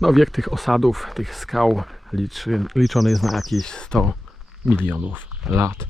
No wiek tych osadów, tych skał liczy, liczony jest na jakieś 100 milionów lat.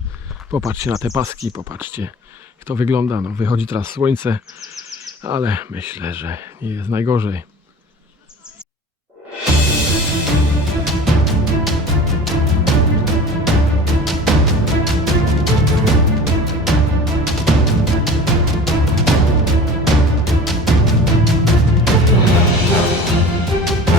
Popatrzcie na te paski, popatrzcie jak to wygląda. No, wychodzi teraz słońce, ale myślę, że nie jest najgorzej.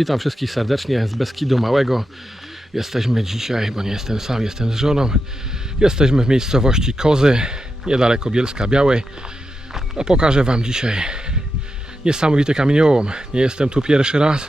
Witam wszystkich serdecznie z Beskidu Małego. Jesteśmy dzisiaj, bo nie jestem sam, jestem z żoną. Jesteśmy w miejscowości Kozy, niedaleko Bielska Białej. No, pokażę Wam dzisiaj niesamowity kamieniołom. Nie jestem tu pierwszy raz,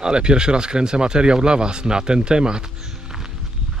ale pierwszy raz kręcę materiał dla Was na ten temat.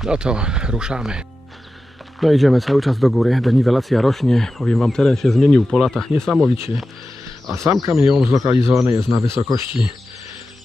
No to ruszamy. No idziemy cały czas do góry, deniwelacja rośnie. Powiem Wam, teren się zmienił po latach niesamowicie. A sam kamieniołom zlokalizowany jest na wysokości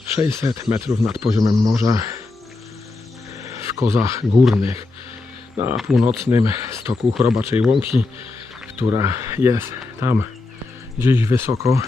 600 metrów nad poziomem morza w Kozach Górnych na północnym stoku Chorobaczej Łąki, która jest tam gdzieś wysoko.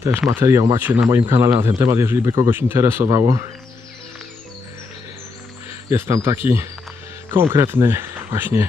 Też materiał macie na moim kanale na ten temat, jeżeli by kogoś interesowało. Jest tam taki konkretny właśnie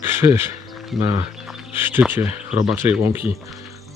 krzyż na szczycie Chorobaczej Łąki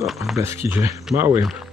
no, w Beskidzie Małym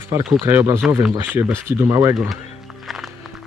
w Parku Krajobrazowym, właściwie Beskidu Małego,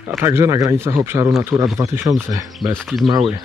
a także na granicach obszaru Natura 2000, Beskid Mały.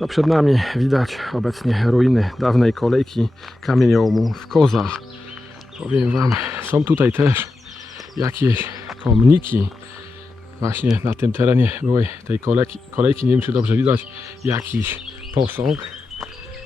No przed nami widać obecnie ruiny dawnej kolejki kamieniołomu w Kozach. Powiem Wam, są tutaj też jakieś pomniki. Właśnie na tym terenie byłej tej kolejki, kolejki, nie wiem czy dobrze widać, jakiś posąg.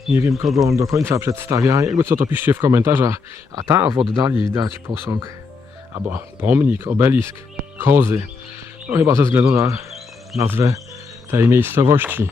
Nie wiem kogo on do końca przedstawia. Jakby co to piszcie w komentarzach. A tam w oddali widać posąg albo pomnik, obelisk kozy. No chyba ze względu na nazwę tej miejscowości.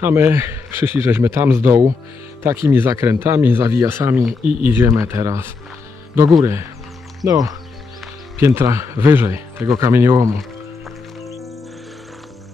A my przyszli żeśmy tam z dołu takimi zakrętami, zawijasami i idziemy teraz do góry. Do piętra wyżej tego kamieniołomu.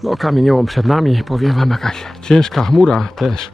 No kamieniołom przed nami, powiem Wam jakaś ciężka chmura też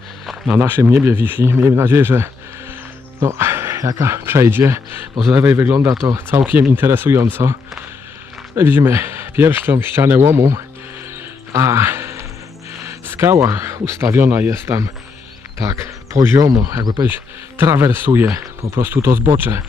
na naszym niebie wisi. Miejmy nadzieję, że no, jaka przejdzie, bo z lewej wygląda to całkiem interesująco. Widzimy pierwszą ścianę łomu, a skała ustawiona jest tam tak poziomo, jakby powiedzieć, trawersuje po prostu to zbocze.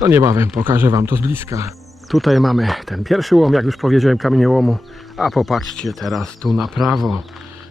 No niebawem pokażę Wam to z bliska. Tutaj mamy ten pierwszy łom, jak już powiedziałem, kamieniołomu. A popatrzcie teraz tu na prawo.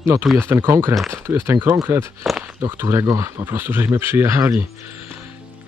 No tu jest ten konkret. Tu jest ten konkret, do którego po prostu żeśmy przyjechali.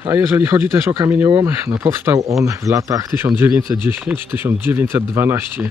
A jeżeli chodzi też o kamieniołom, no powstał on w latach 1910-1912,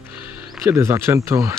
kiedy zaczęto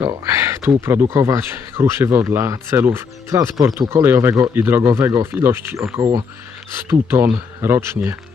no, tu produkować kruszywo dla celów transportu kolejowego i drogowego w ilości około 100 ton rocznie.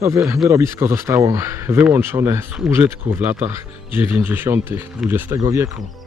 No, wy, wyrobisko zostało wyłączone z użytku w latach 90. XX wieku.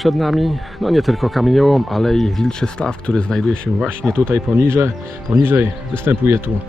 Przed nami, no nie tylko kamieniołom, ale i wilczy staw, który znajduje się właśnie tutaj poniżej. Poniżej występuje tu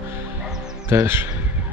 też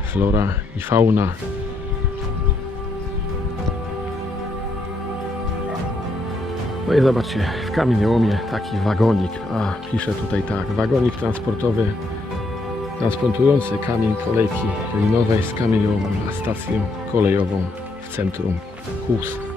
flora i fauna. No i zobaczcie, w kamieniołomie taki wagonik, a pisze tutaj tak, wagonik transportowy transportujący kamień kolejki linowej z kamieniołomu na stację kolejową w centrum Kłus.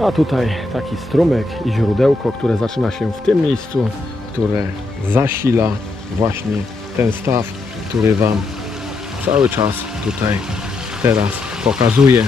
A tutaj taki strumyk i źródełko, które zaczyna się w tym miejscu, które zasila właśnie ten staw, który Wam cały czas tutaj teraz pokazuję.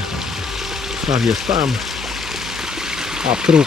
Staw jest tam, a próg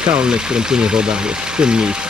skalny, którym płynie woda jest w tym miejscu.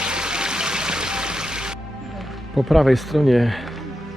Po prawej stronie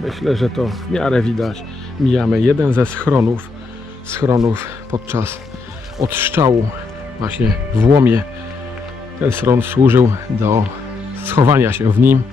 myślę, że to w miarę widać. Mijamy jeden ze schronów, schronów podczas odstrzału właśnie w łomie. Ten schron służył do schowania się w nim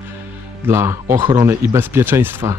dla ochrony i bezpieczeństwa.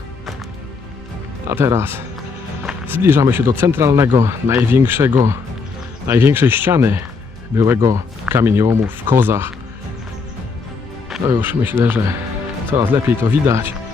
A teraz zbliżamy się do centralnego, największego, największej ściany byłego kamieniołomu w Kozach. No już myślę, że coraz lepiej to widać.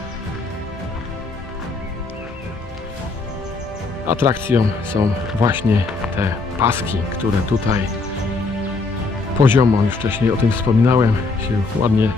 Atrakcją są właśnie te paski, które tutaj poziomo, już wcześniej o tym wspominałem, się ładnie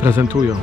prezentują.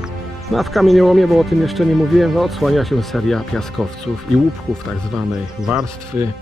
No a w kamieniołomie, bo o tym jeszcze nie mówiłem, odsłania się seria piaskowców i łupków tak zwanej warstwy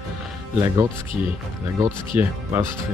legockiej, legockie warstwy.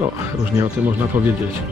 No, różnie o tym można powiedzieć.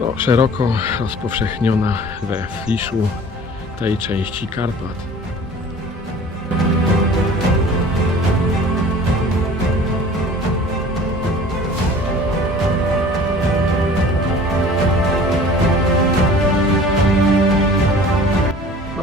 No, szeroko rozpowszechniona we Fliszu tej części Karpat.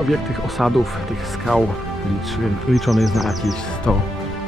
Wiek tych osadów, tych skał liczy, liczony jest na jakieś 100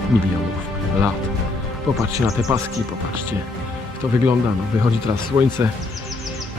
milionów lat. Popatrzcie na te paski, popatrzcie jak to wygląda. No, wychodzi teraz słońce,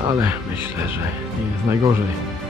ale myślę, że nie jest najgorzej.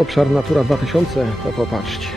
Obszar Natura 2000, to popatrzcie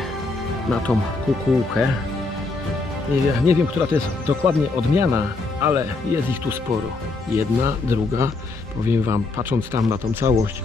na tą kukułkę. Nie, nie wiem, która to jest dokładnie odmiana, ale jest ich tu sporo. Jedna, druga, powiem Wam, patrząc tam na tą całość,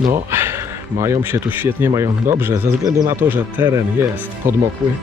no, mają się tu świetnie, mają dobrze, ze względu na to, że teren jest podmokły,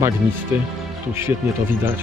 bagnisty, tu świetnie to widać.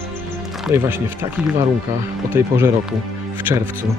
No i właśnie w takich warunkach, o tej porze roku, w czerwcu,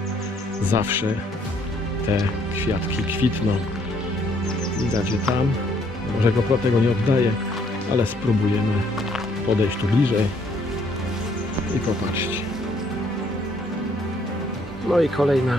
zawsze te kwiatki kwitną. Widać tam. Może GoPro tego nie oddaje, ale spróbujemy podejść tu bliżej i popatrzcie. No i kolejna.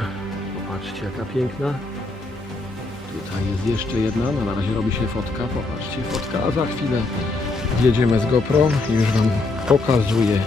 Popatrzcie jaka piękna. Tutaj jest jeszcze jedna, no na razie robi się fotka, popatrzcie, fotka, a za chwilę jedziemy z GoPro i już Wam pokazuję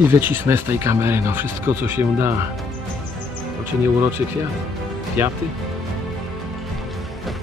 i wycisnę z tej kamery no wszystko co się da. To czy nie uroczy kwiat? Kwiaty?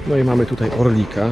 No i mamy tutaj orlika.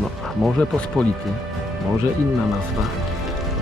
No, może pospolity, może inna nazwa.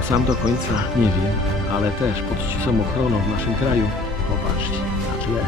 Sam do końca nie wiem, ale też pod ścisłą ochroną w naszym kraju. Popatrzcie, na tle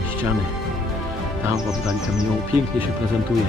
i ściany. Tam w oddali kamieniołu pięknie się prezentuje.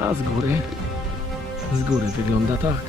A z góry, z góry wygląda tak.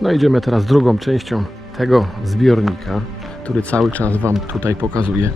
No idziemy teraz drugą częścią tego zbiornika, który cały czas Wam tutaj pokazuję.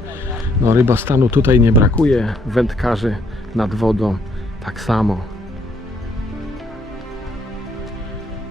No ryba stanu tutaj nie brakuje, wędkarzy nad wodą tak samo.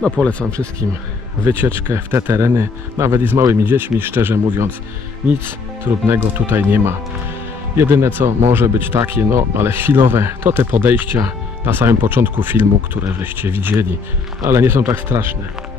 No polecam wszystkim wycieczkę w te tereny, nawet i z małymi dziećmi, szczerze mówiąc, nic trudnego tutaj nie ma. Jedyne co może być takie, no ale chwilowe, to te podejścia na samym początku filmu, które żeście widzieli, ale nie są tak straszne.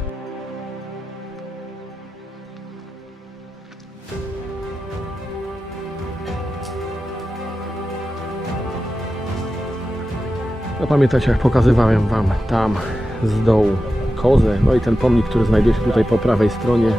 No pamiętacie jak pokazywałem Wam tam z dołu kozę, no i ten pomnik, który znajduje się tutaj po prawej stronie,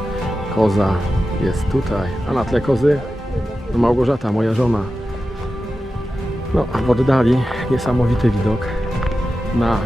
koza jest tutaj, a na tle kozy Małgorzata, moja żona. No a w oddali niesamowity widok na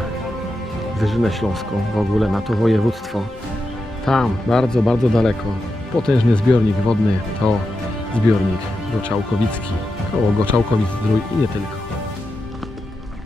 Wyżynę Śląską, w ogóle na to województwo. Tam, bardzo, bardzo daleko, potężny zbiornik wodny to zbiornik Goczałkowicki, koło Goczałkowic-Zdrój i nie tylko.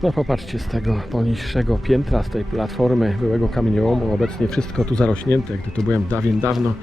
No popatrzcie z tego poniższego piętra, z tej platformy byłego kamieniołomu, obecnie wszystko tu zarośnięte, gdy tu byłem dawien dawno,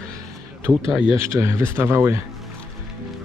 tutaj jeszcze wystawały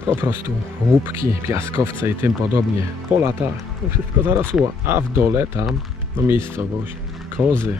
po prostu łupki, piaskowce i tym podobnie. Po latach to wszystko zarosło, a w dole tam no miejscowość, kozy,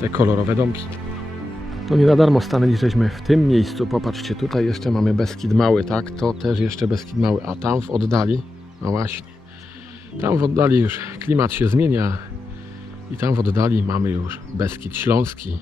te kolorowe domki. No nie na darmo stanęliśmy w tym miejscu, popatrzcie, tutaj jeszcze mamy Beskid Mały, tak, to też jeszcze Beskid Mały, a tam w oddali, no właśnie, tam w oddali już klimat się zmienia i tam w oddali mamy już Beskid Śląski.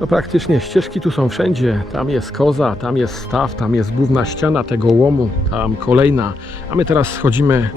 No praktycznie ścieżki tu są wszędzie. Tam jest koza, tam jest staw, tam jest główna ściana tego łomu, tam kolejna. A my teraz schodzimy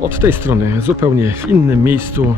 od tej strony, zupełnie w innym miejscu,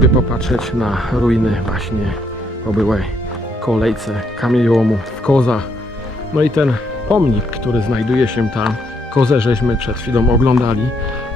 by popatrzeć na ruiny właśnie pobyłej kolejce kamieniołomu w kozach. No i ten pomnik, który znajduje się tam, kozę żeśmy przed chwilą oglądali.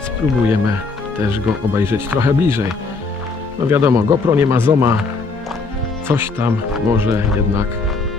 Spróbujemy też go obejrzeć trochę bliżej. No wiadomo, GoPro nie ma zoma, coś tam może jednak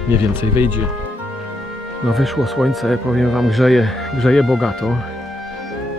mniej więcej wyjdzie. No wyszło słońce, powiem Wam, grzeje, grzeje bogato.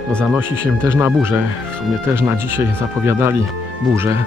No zanosi się też na burzę, w sumie też na dzisiaj zapowiadali burzę.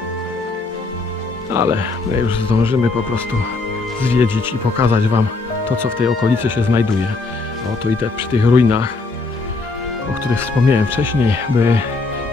Ale my już zdążymy po prostu zwiedzić i pokazać Wam to, co w tej okolicy się znajduje. Oto i te przy tych ruinach, o których wspomniałem wcześniej, by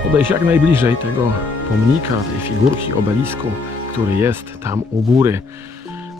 podejść jak najbliżej tego pomnika, tej figurki, obelisku, który jest tam u góry.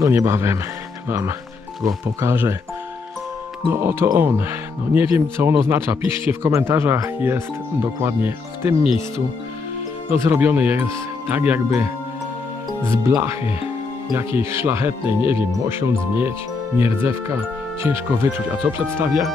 No niebawem Wam go pokażę. No oto on. No nie wiem co on oznacza. Piszcie w komentarzach. Jest dokładnie w tym miejscu. No zrobiony jest tak jakby z blachy jakiejś szlachetnej, nie wiem, mosiąc, miedź, nierdzewka. Ciężko wyczuć. A co przedstawia?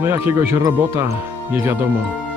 No jakiegoś robota, nie wiadomo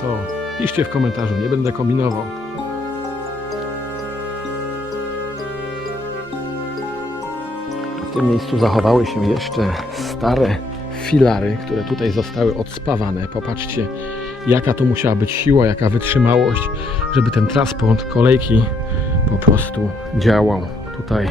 co. Piszcie w komentarzu, nie będę kombinował. W tym miejscu zachowały się jeszcze stare filary, które tutaj zostały odspawane. Popatrzcie, jaka to musiała być siła, jaka wytrzymałość, żeby ten transport kolejki po prostu działał. Tutaj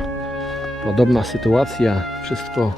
podobna sytuacja, wszystko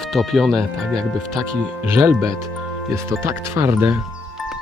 wtopione tak jakby w taki żelbet. Jest to tak twarde,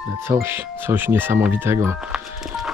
że coś, coś niesamowitego.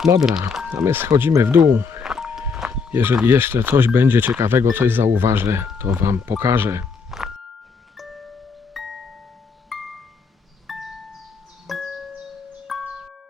Dobra, a my schodzimy w dół. Jeżeli jeszcze coś będzie ciekawego, coś zauważę, to Wam pokażę.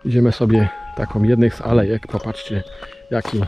Idziemy sobie taką jednej z alejek. Popatrzcie, jaki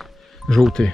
żółty,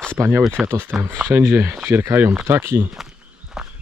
wspaniały kwiatostan. Wszędzie ćwierkają ptaki,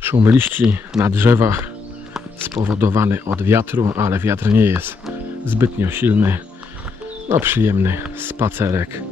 szum liści na drzewach spowodowany od wiatru, ale wiatr nie jest zbytnio silny. No przyjemny spacerek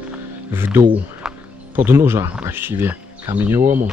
w dół podnóża właściwie kamieniołomu.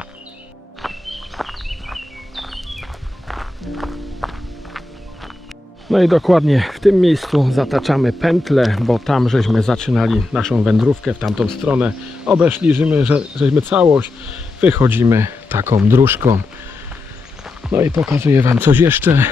No i dokładnie w tym miejscu zataczamy pętlę, bo tam żeśmy zaczynali naszą wędrówkę w tamtą stronę. Obeszliśmy, że, żeśmy całość, wychodzimy taką dróżką. No i pokazuję Wam coś jeszcze.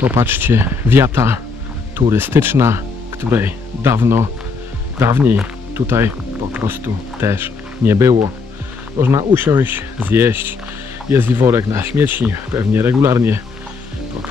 Popatrzcie, wiata turystyczna, której dawno, dawniej tutaj po prostu też nie było. Można usiąść, zjeść. Jest i worek na śmieci, pewnie regularnie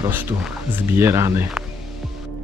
prostu zbierany.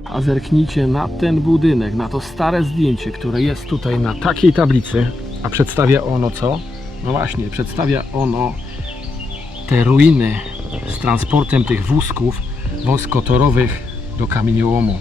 A zerknijcie na ten budynek, na to stare zdjęcie, które jest tutaj na takiej tablicy, a przedstawia ono co? No właśnie, przedstawia ono te ruiny z transportem tych wózków wąskotorowych do kamieniołomu.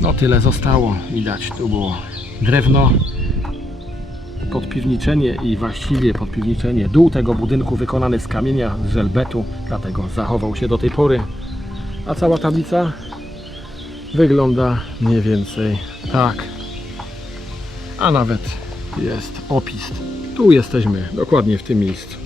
No tyle zostało, widać, tu było drewno, podpiwniczenie i właściwie podpiwniczenie, dół tego budynku wykonany z kamienia, z żelbetu, dlatego zachował się do tej pory. A cała tablica wygląda mniej więcej tak. A nawet jest opis. Tu jesteśmy, dokładnie w tym miejscu.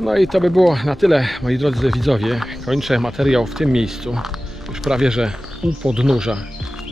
No i to by było na tyle, moi drodzy widzowie. Kończę materiał w tym miejscu. Już prawie, że u podnóża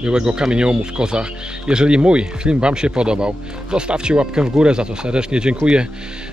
byłego kamieniołomu w Kozach. Jeżeli mój film Wam się podobał, zostawcie łapkę w górę, za to serdecznie dziękuję.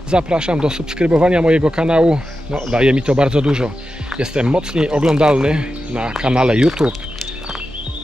Zapraszam do subskrybowania mojego kanału. No, daje mi to bardzo dużo. Jestem mocniej oglądalny na kanale YouTube.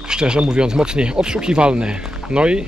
Szczerze mówiąc, mocniej odszukiwalny. No i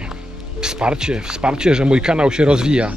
wsparcie, wsparcie, że mój kanał się rozwija.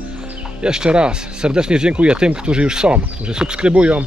Jeszcze raz serdecznie dziękuję tym, którzy już są, którzy subskrybują,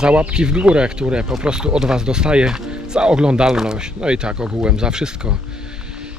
za łapki w górę, które po prostu od Was dostaję, za oglądalność, no i tak ogółem za wszystko.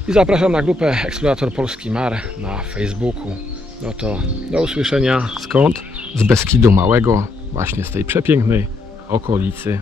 I zapraszam na grupę Eksplorator Polski Mar na Facebooku. No to do usłyszenia skąd? Z Beskidu Małego, właśnie z tej przepięknej okolicy